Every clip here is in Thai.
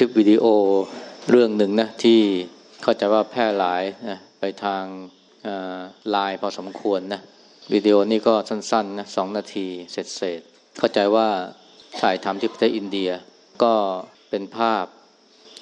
ลิปวิดีโอเรื่องหนึ่งนะที่เข้าใจว่าแพร่หลายนะไปทางไลน์พอสมควรนะวิดีโอนี้ก็สั้นๆนะสองนาทีเสร็จเสร็จเข้าใจว่าถ่ายทำที่ประเทศอินเดีย ก็เป็นภาพ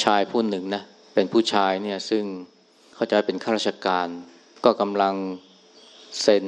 ชายผู้หนึ่งนะเป็นผู้ชายเนี่ยซึ่งเข้าใจเป็นข้าราชการ ก็กำลังเซ็น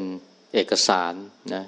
เอกสารนะ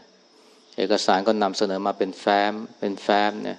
เอกสารก็นำเสนอมาเป็นแฟ้มเป็นแฟ้มเนี่ย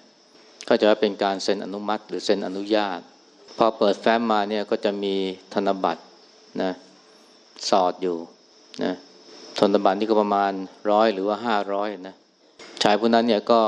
ก็จะว่าเป็นการเซ็นอนุมัติ หรือเซ็นอนุญาต พอเปิดแฟ้มมาเนี่ยก็จะมีธนบัตรนะสอดอยู่นะธนบัตรนี่ก็ประมาณร้อยหรือว่าห้าร้อยนะชายผู้นั้นเนี่ยก็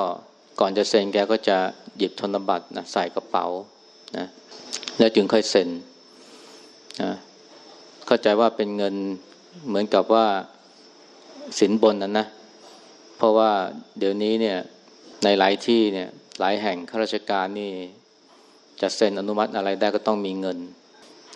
ก่อนจะเซ็นแกก็จะหยิบธนบัตรนะใส่กระเป๋านะแล้วจึงค่อยเซ็นนะเข้าใจว่าเป็นเงินเหมือนกับว่าสินบนนั้นนะ เพราะว่าเดี๋ยวนี้เนี่ยในหลายที่เนี่ย หลายแห่งข้าราชการนี่จะเซ็นอนุมัติอะไรได้ก็ต้องมีเงิน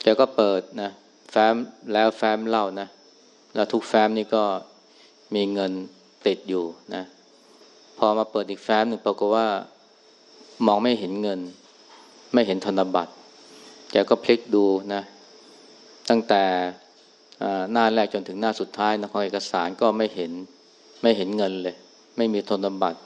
แกก็เปิดนะแฟ้มแล้วแฟ้มเล่านะ แล้วทุกแฟ้มนี่ก็มีเงินติดอยู่นะ พอมาเปิดอีกแฟ้มหนึ่งปรากฏว่ามองไม่เห็นเงิน ไม่เห็นธนบัตรแกก็พลิกดูนะ ตั้งแต่หน้าแรกจนถึงหน้าสุดท้ายนะของเอกสารก็ไม่เห็นไม่เห็นเงินเลย ไม่มีธนบัตร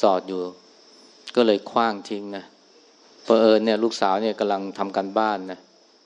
สอดอยู่ ก็เลยคว้างทิ้งนะเพอเอิญเนี่ยลูกสาวเนี่ยกำลังทำการบ้านนะ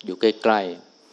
อยู่ใกล้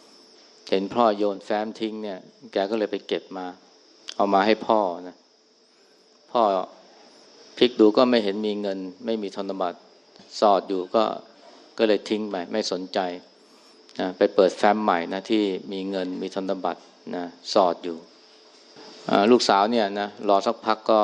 ๆ เห็นพ่อโยนแฟ้มทิ้งเนี่ย แกก็เลยไปเก็บมา เอามาให้พ่อนะ พ่อพลิกดูก็ไม่เห็นมีเงิน ไม่มีธนบัตรสอดอยู่ก็ก็เลยทิ้งไปไม่สนใจนะไปเปิดแฟ้มใหม่นะที่มีเงินมีธนบัตรนะสอดอยู่ลูกสาวเนี่ยนะรอสักพักก็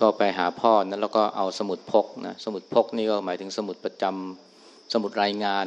ก็ไปหาพ่อนะแล้วก็เอาสมุดพกนะสมุดพกนี่ก็หมายถึงสมุดประจำสมุดรายงาน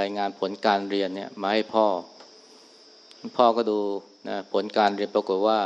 รายงานผลการเรียนเนี่ยมาให้พ่อ พ่อก็ดูนะผลการเรียนปรากฏว่า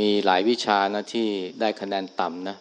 มีหลายวิชานะที่ได้คะแนนต่ำนะ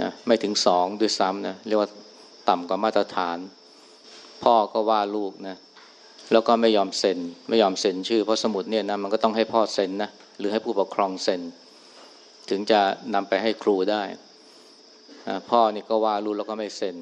นะไม่ถึงสองด้วยซ้ำนะเรียกว่าต่ำกว่ามาตรฐาน พ่อก็ว่าลูกนะแล้วก็ไม่ยอมเซ็น ไม่ยอมเซ็นชื่อเพราะสมุดเนี่ยนะมันก็ต้องให้พ่อเซ็นนะหรือให้ผู้ปกครองเซ็น ถึงจะนำไปให้ครูได้พ่อนี่ก็ว่าลูกแล้วก็ไม่เซ็น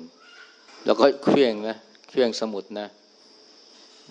แล้วก็เคลื่องนะเคลื่องสมุดนะ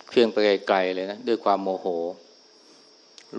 เคลื่องไปไกลๆเลยนะด้วยความโมโห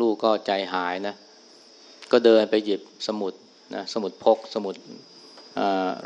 ลูกก็ใจหายนะ ก็เดินไปหยิบสมุดนะสมุดพกสมุด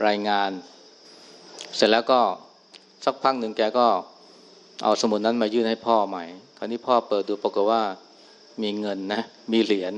รายงาน เสร็จแล้วก็สักพักหนึ่งแกก็เอาสมุดนั้นมายื่นให้พ่อใหม่ คราวนี้พ่อเปิดดูปรากฏว่ามีเงินนะ มีเหรียญ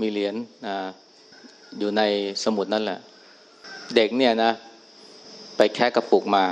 มีเหรียญอ อยู่ในสมุดนั่นแหละ เด็กเนี่ยนะ ไปแค่กระปุกมา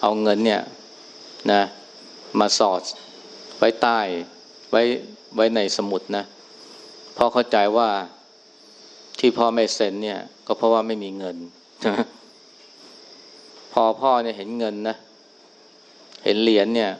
เอาเงินเนี่ยนะมาสอด ไว้ใต้ไว้ไว้ในสมุดนะพ่อเข้าใจว่าที่พ่อไม่เซ็นเนี่ย ก็เพราะว่าไม่มีเงิน พอพ่อเนี่ยเห็นเงินนะ เห็นเหรียญเนี่ย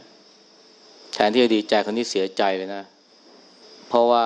แทนที่จะดีใจคนนี้เสียใจเลยนะ เพราะว่า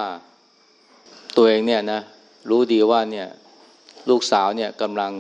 ตัวเองเนี่ยนะ รู้ดีว่าเนี่ยลูกสาวเนี่ยกำลัง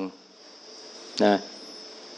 นะ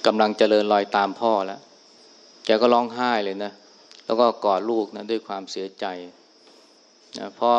กำลังเจริญรอยตามพ่อแล้วแกก็ร้องไห้เลยนะ แล้วก็กอดลูกนะด้วยความเสียใจนะเพราะ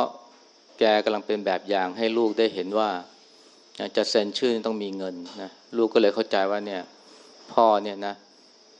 แกกำลังเป็นแบบอย่างให้ลูกได้เห็นว่า จะเซ็นชื่อต้องมีเงินนะลูกก็เลยเข้าใจว่าเนี่ยพ่อเนี่ยนะ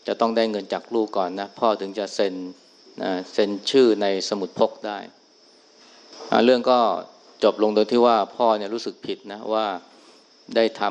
จะต้องได้เงินจากลูกก่อนนะพ่อถึงจะเซ็นนะเซ็นชื่อในสมุดพกได้ เรื่องก็ จบลงโดยที่ว่าพ่อเนี่ยรู้สึกผิดนะว่าได้ท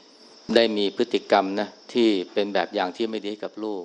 ำได้มีพฤติกรรมนะที่เป็นแบบอย่างที่ไม่ดีกับลูก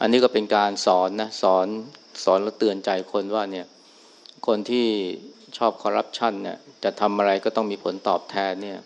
อันนี้ก็เป็นการสอนนะสอนสอนแล้วเตือนใจคนว่าเนี่ยคนที่ชอบคอร์รัปชันเนี่ยจะทำอะไรก็ต้องมีผลตอบแทนเนี่ย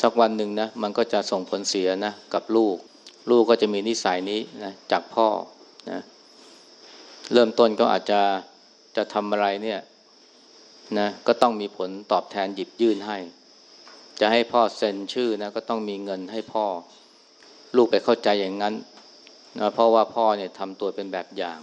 สักวันหนึ่งนะมันก็จะส่งผลเสียนะกับลูก ลูกก็จะมีนิสัยนี้นะจากพ่อนะเริ่มต้นก็อาจจะจะทำอะไรเนี่ย นะก็ต้องมีผลตอบแทนหยิบยื่นให้ จะให้พ่อเซ็นชื่อนะก็ต้องมีเงินให้พ่อ ลูกไปเข้าใจอย่างนั้นนะเพราะว่าพ่อเนี่ยทำตัวเป็นแบบอย่าง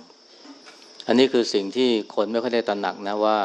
อันนี้คือสิ่งที่คนไม่ค่อยได้ตระหนักนะว่า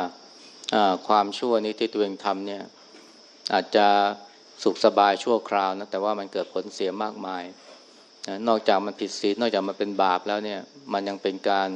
ความชั่วนี้ที่ตัวเองทำเนี่ยอาจจะสุขสบายชั่วคราวนะแต่ว่ามันเกิดผลเสียมากมายนอกจากมันผิดศีลนอกจากมันเป็นบาปแล้วเนี่ยมันยังเป็นการ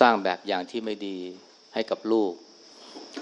สร้างแบบอย่างที่ไม่ดีให้กับลูก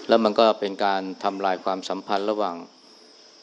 แล้วมันก็เป็นการทำลายความสัมพันธ์ระหว่าง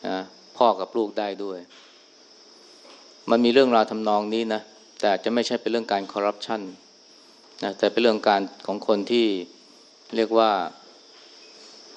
นะพ่อกับลูกได้ด้วย มันมีเรื่องราวทำนองนี้นะ แต่จะไม่ใช่เป็นเรื่องการคอร์รัปชันนะแต่เป็นเรื่องการของคนที่เรียกว่า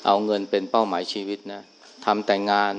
เอาเงินเป็นเป้าหมายชีวิตนะทำแต่งงาน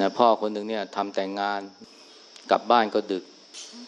นะพ่อคนหนึ่งเนี่ยทำแต่งงานกลับบ้านก็ดึก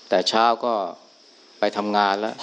แต่เช้าก็ไปทำงานแล้ว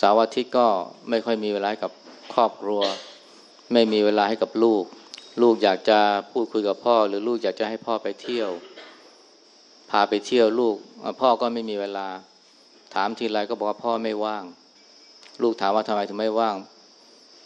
สาร์อาทิตย์ก็ไม่ค่อยมีเวลากับครอบครัว ไม่มีเวลาให้กับลูก ลูกอยากจะพูดคุยกับพ่อ หรือลูกอยากจะให้พ่อไปเที่ยว พาไปเที่ยวลูก พ่อก็ไม่มีเวลา ถามทีไรก็บอกว่าพ่อไม่ว่าง ลูกถามว่าทำไมถึงไม่ว่าง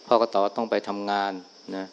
พ่อก็ตอบว่าต้องไปทำงานนะ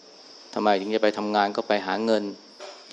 ทำไมถึงจะไปทำงานก็ไปหาเงิน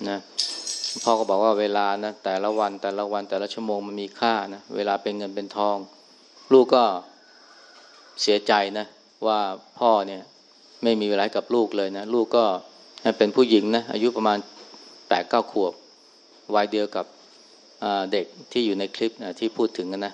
นะพ่อก็บอกว่าเวลานะแต่ละวันแต่ละวันแต่ละชั่วโมงมันมีค่านะเวลาเป็นเงินเป็นทอง ลูกก็เสียใจนะว่าพ่อเนี่ย ไม่มีเวลากับลูกเลยนะ ลูกก็เป็นผู้หญิงนะ อายุประมาณแปดเก้าขวบวัยเดียวกับเด็กที่อยู่ในคลิปนะที่พูดถึงกันนะ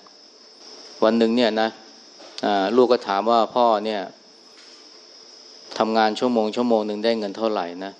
วันหนึ่งเนี่ยนะลูกก็ถามว่าพ่อเนี่ยทำงานชั่วโมงชั่วโมงหนึ่งได้เงินเท่าไหร่นะ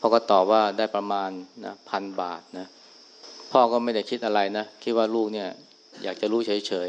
พ่อก็ตอบว่าได้ประมาณนะพันบาทนะพ่อก็ไม่ได้คิดอะไรนะ คิดว่าลูกเนี่ยอยากจะรู้เฉย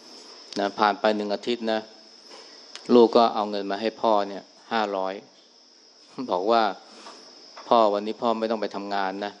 ๆนะผ่านไปหนึ่งอาทิตย์นะ ลูกก็เอาเงินมาให้พ่อเนี่ยห้าร้อยบอกว่าพ่อวันนี้พ่อไม่ต้องไปทำงานนะ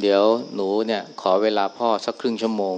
เดี๋ยวหนูเนี่ย ขอเวลาพ่อสักครึ่งชั่วโมง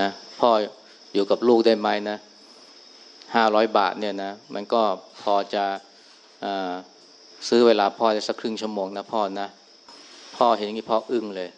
นะพ่ออยู่กับลูกได้ไหมนะห้าร้อยบาทเนี่ยนะมันก็พอจะซื้อเวลาพ่อได้สักครึ่งชั่วโมงนะพ่อนะพ่อเห็นอย่างนี้พ่ออึ้งเลย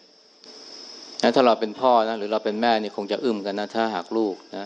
นะถ้าเราเป็นพ่อนะหรือเราเป็นแม่นี่คงจะอึ้มกันนะถ้าหากลูกนะ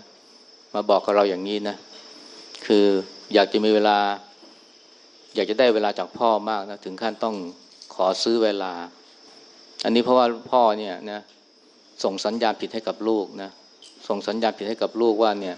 มาบอกกับเราอย่างนี้นะ คืออยากจะมีเวลา อยากจะได้เวลาจากพ่อมากนะถึงขั้นต้องขอซื้อเวลา อันนี้เพราะว่าพ่อเนี่ยนะส่งสัญญาณผิดให้กับลูกนะส่งสัญญาณผิดให้กับลูกว่าเนี่ย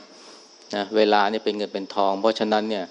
นะเวลาเนี่ยเป็นเงินเป็นทอง เพราะฉะนั้นเนี่ย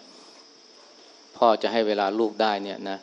พ่อจะให้เวลาลูกได้เนี่ยนะ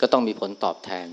ก็ต้องมีผลตอบแทน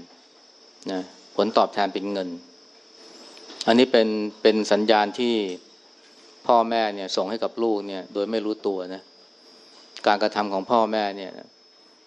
นะผลตอบแทนเป็นเงิน อันนี้เป็นเป็นสัญญาณที่ พ่อแม่เนี่ยส่งให้กับลูกเนี่ยโดยไม่รู้ตัวนะการกระทำของพ่อแม่เนี่ย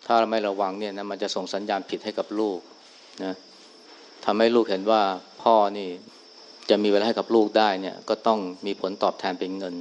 ถ้าเราไม่ระวังเนี่ยนะมันจะส่งสัญญาณผิดให้กับลูกนะทำให้ลูกเห็นว่าพ่อนี่จะมีเวลาให้กับลูกได้เนี่ยก็ต้องมีผลตอบแทนเป็นเงิน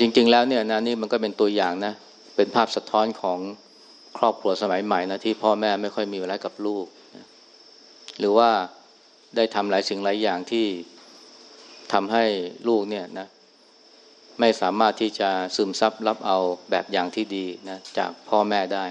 จริง ๆ แล้วเนี่ยนะนี่มันก็เป็นตัวอย่างนะเป็นภาพสะท้อนของครอบครัวสมัยใหม่นะที่พ่อแม่ไม่ค่อยมีเวลากับลูกนะหรือว่าได้ทำหลายสิ่งหลายอย่างที่ทำให้ลูกเนี่ยนะ ไม่สามารถที่จะซึมซับรับเอาแบบอย่างที่ดีนะจากพ่อแม่ได้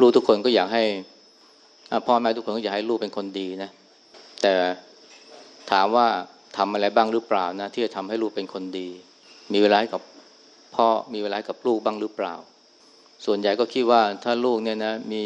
ลูกทุกคนก็อยากให้พ่อแม่ทุกคนก็อยากให้ลูกเป็นคนดีนะ แต่ถามว่าทำอะไรบ้างหรือเปล่านะที่จะทำให้ลูกเป็นคนดี มีเวลากับพ่อมีเวลากับลูกบ้างหรือเปล่า ส่วนใหญ่ก็คิดว่าถ้าลูกเนี่ยนะมี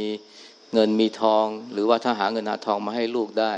เงินมีทอง หรือว่าถ้าหาเงินหาทองมาให้ลูกได้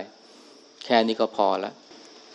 แค่นี้ก็พอละ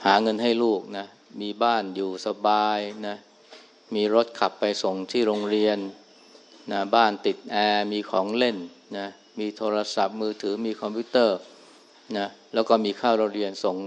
หาเงินให้ลูกนะ มีบ้านอยู่สบายนะมีรถขับไปส่งที่โรงเรียนนะบ้านติดแอร์มีของเล่นนะมีโทรศัพท์มือถือมีคอมพิวเตอร์นะแล้วก็มีข้าวเราเรียนส่ง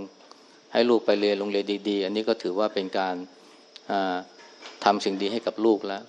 ให้ลูกไปเรียนโรงเรียนดีๆ อันนี้ก็ถือว่าเป็นการทำสิ่งดีให้กับลูกแล้ว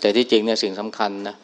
แต่ที่จริงเนี่ยสิ่งสำคัญนะ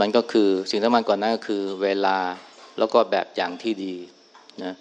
มันก็คือสิ่งสำคัญกว่านั้นก็คือเวลาแล้วก็แบบอย่างที่ดีนะ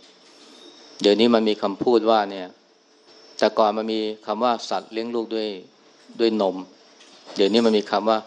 เดี๋ยวนี้มันมีคำพูดว่าเนี่ย แต่ก่อนมันมีคำว่าสัตว์เลี้ยงลูกด้วยด้วยนม เดี๋ยวนี้มันมีคำว่า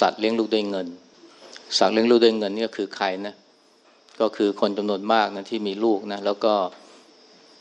สัตว์เลี้ยงลูกด้วยเงิน สัตว์เลี้ยงลูกด้วยเงินนี่ก็คือใครนะก็คือคนจำนวนมากนะที่มีลูกนะแล้วก็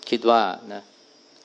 คิดว่านะ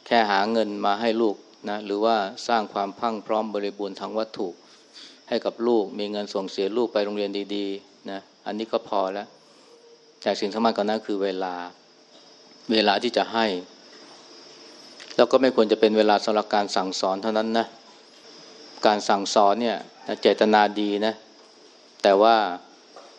แค่หาเงินมาให้ลูกนะหรือว่าสร้างความพังพร้อมบริบูรณ์ทางวัตถุ ให้กับลูกมีเงินส่งเสียลูกไปโรงเรียนดีๆนะอันนี้ก็พอแล้ว แต่สิ่งสำคัญกว่านั้นคือเวลาเวลาที่จะให้ แล้วก็ไม่ควรจะเป็นเวลาสำหรับการสั่งสอนเท่านั้นนะ การสั่งสอนเนี่ยเจตนาดีนะ แต่ว่า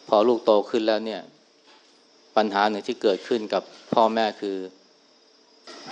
พอลูกโตขึ้นแล้วเนี่ย ปัญหาหนึ่งที่เกิดขึ้นกับพ่อแม่คือ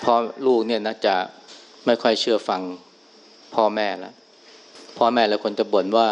พ่อลูกเนี่ยนะจะไม่ค่อยเชื่อฟังพ่อแม่แล้วพ่อแม่แล้วคนจะบ่นว่า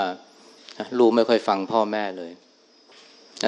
ลูกไม่ค่อยฟังพ่อแม่เลย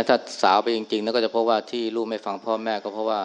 ถ้าสาวไปจริงๆแล้วก็จะพบว่าที่ลูกไม่ฟังพ่อแม่ก็เพราะว่า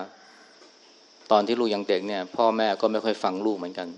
ตอนที่ลูกยังเด็กเนี่ยพ่อแม่ก็ไม่ค่อยฟังลูกเหมือนกัน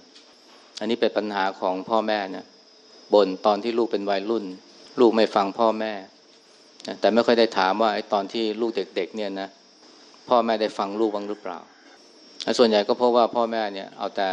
อันนี้เป็นปัญหาของพ่อแม่เนี่ยบ่นตอนที่ลูกเป็นวัยรุ่น ลูกไม่ฟังพ่อแม่ แต่ไม่ค่อยได้ถามว่าไอ้ตอนที่ลูกเด็กๆเนี่ยนะพ่อแม่ได้ฟังลูกบ้างหรือเปล่า ส่วนใหญ่ก็เพราะว่าพ่อแม่เนี่ยเอาแต่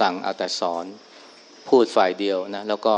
สั่งเอาแต่สอน พูดฝ่ายเดียวนะแล้วก็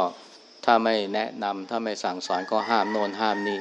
ถ้าไม่แนะนำถ้าไม่สั่งสอนก็ห้ามโน่นห้ามนี่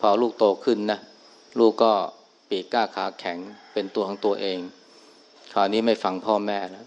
พอลูกโตขึ้นนะลูกก็ ปีกกล้าขาแข็งเป็นตัวของตัวเอง คราวนี้ไม่ฟังพ่อแม่แล้ว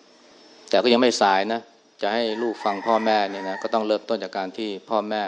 แต่ก็ยังไม่สายนะ จะให้ลูกฟังพ่อแม่เนี่ยนะก็ต้องเริ่มต้นจากการที่พ่อแม่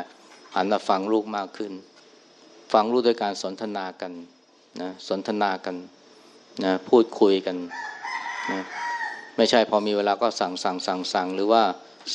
หันมาฟังลูกมากขึ้น ฟังลูกด้วยการสนทนากันนะสนทนากันนะพูดคุยกันนะไม่ใช่พอมีเวลาก็สั่งสั่งสั่งสั่งหรือว่า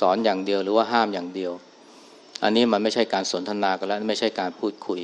สอนอย่างเดียวหรือว่าห้ามอย่างเดียว อันนี้มันไม่ใช่การสนทนากันแล้วไม่ใช่การพูดคุย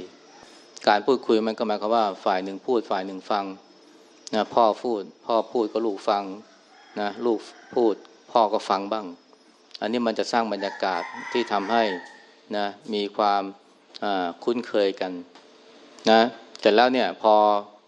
การพูดคุยมันก็หมายความว่าฝ่ายหนึ่งพูดฝ่ายหนึ่งฟังนะพ่อพูด พ่อพูดก็ลูกฟังนะลูกพูด พ่อก็ฟังบ้าง อันนี้มันจะสร้างบรรยากาศที่ทำให้นะมีความคุ้นเคยกันนะแต่แล้วเนี่ยพอ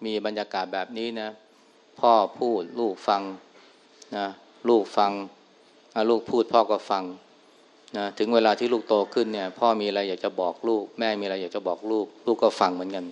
มีบรรยากาศแบบนี้นะพ่อพูดลูกฟังนะลูกฟังลูกพูดพ่อก็ฟัง นะถึงเวลาที่ลูกโตขึ้นเนี่ย พ่อมีอะไรอยากจะบอกลูก แม่มีอะไรอยากจะบอกลูก ลูกก็ฟังเหมือนกัน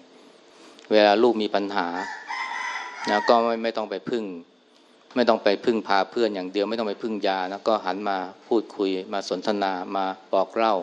เวลาลูกมีปัญหานะก็ไม่ไม่ต้องไปพึ่ง ไม่ต้องไปพึ่งพาเพื่อนอย่างเดียวไม่ต้องไปพึ่งยานะก็หันมาพูดคุยมาสนทนามาบอกเล่า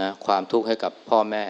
นะความทุกข์ให้กับพ่อแม่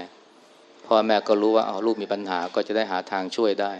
พ่อแม่ก็รู้ว่าเอาลูกมีปัญหาก็จะได้หาทางช่วยได้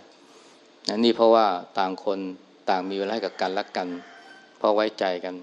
นะนี่เพราะว่าต่างคนต่างมีเวลาให้กับกันและกัน เพราะไว้ใจกัน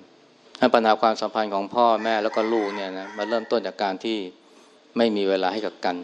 ปัญหาความสัมพันธ์ของพ่อแม่แล้วก็ลูกเนี่ยนะมาเริ่มต้นจากการที่ไม่มีเวลาให้กับกัน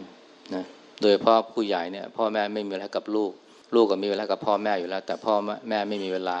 นะโดยพ่อผู้ใหญ่เนี่ยพ่อแม่ไม่มีเวลากับลูก ลูกก็มีเวลากับพ่อแม่อยู่แล้ว แต่พ่อแม่ไม่มีเวลา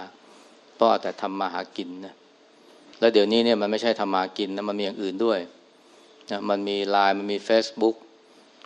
พ่อแต่ทำมาหากินนะแล้วเดี๋ยวนี้เนี่ยมันไม่ใช่ทำมาหากินนะมันมีอย่างอื่นด้วยนะมันมีไลน์มันมี Facebook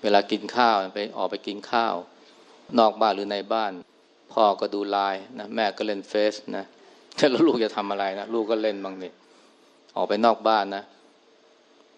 เวลากินข้าวไปออกไปกินข้าว นอกบ้านหรือในบ้าน พ่อก็ดูไลน์นะแม่ก็เล่นเฟซนะแล้วลูกจะทำอะไรนะลูกก็เล่นบางนี่ ออกไปนอกบ้านนะ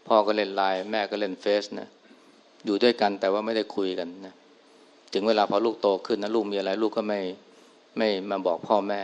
พ่อก็เล่นไลน์แม่ก็เล่นเฟซนะอยู่ด้วยกันแต่ว่าไม่ได้คุยกันนะถึงเวลาพอลูกโตขึ้นนะลูกมีอะไร ลูกก็ไม่ไม่มาบอกพ่อแม่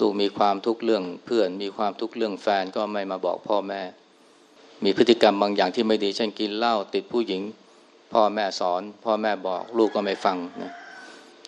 ลูกมีความทุกข์เรื่องเพื่อน มีความทุกข์เรื่องแฟนก็ไม่มาบอกพ่อแม่ มีพฤติกรรมบางอย่างที่ไม่ดีเช่นกินเหล้าติดผู้หญิง พ่อแม่สอน พ่อแม่บอกลูกก็ไม่ฟังนะ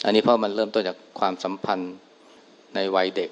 อันนี้พราะมันเริ่มต้นจากความสัมพันธ์ในวัยเด็ก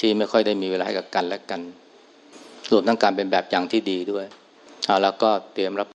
ที่ไม่ค่อยได้มีเวลาให้กับกันและกัน รวมทั้งการเป็นแบบอย่างที่ดีด้วยแล้วก็เตรียมรับ